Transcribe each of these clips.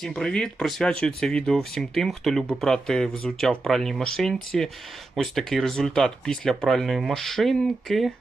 Всім привіт! Присвячується відео всім тим, хто любить прати взуття в пральній машинці. Ось такий результат після пральної машинки.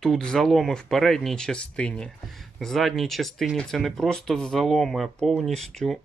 Тут заломи в передній частині. В задній частині це не просто заломи, а повністю,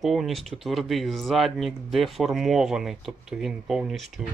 повністю твердий заднік деформований. Тобто він повністю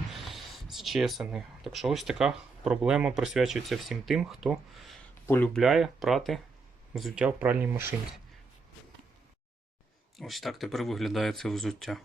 зчесаний. Так що ось така проблема присвячується всім тим, хто полюбляє прати взуття в пральній машинці. Ось так тепер виглядає це взуття.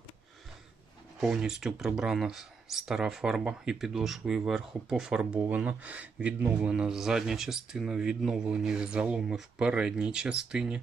Повністю прибрана стара фарба і підошвою верху пофарбована, відновлена задня частина, відновлені заломи в передній частині.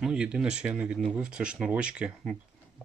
Ну, єдине, що я не відновив, це шнурочки.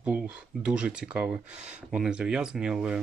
Був дуже цікавий. Вони зав'язані, але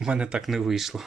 в мене так не вийшло.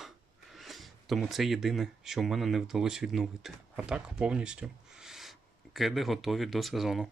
Тому це єдине, що в мене не вдалося відновити. А так повністю кеди готові до сезону.